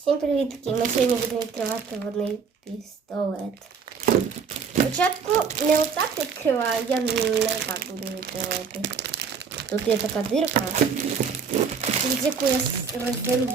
Всім привіт! Ми сьогодні будемо відкривати водний пістолет. Спочатку не отак відкриваю, я не так буду відкривати. Тут є така дирка, від якої я розділю.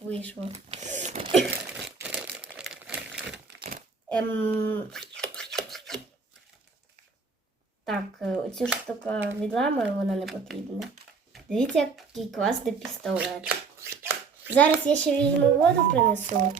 Вийшло. Ем... Так, е, оцю штуку відламаю, вона не потрібна. Дивіться, який класний пістолет. Зараз я ще візьму воду принесу.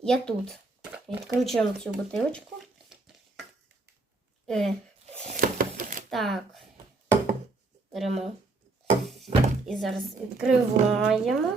Я тут. Відкручуємо цю бутилочку. Е. Так. Беремо. І зараз відкриваємо.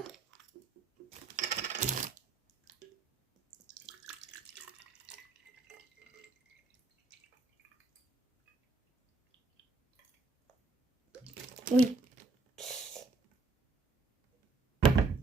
Ой.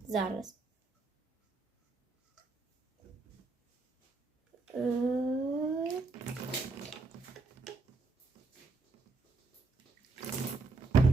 Зараз.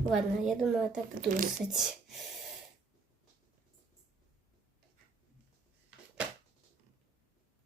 Ладно, я думаю, так досить.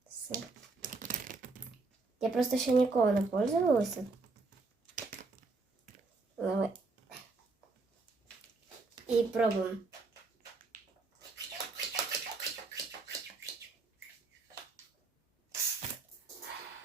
Все. Я просто ще ніколи не пользовалася. Давай. І пробуємо.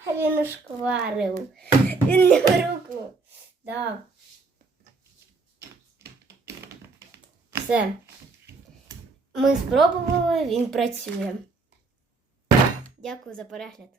Він ушкварив. Він не руку дав. Все. Ми спробували, він працює. Дякую за перегляд.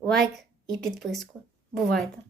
Лайк і підписку. Бувайте!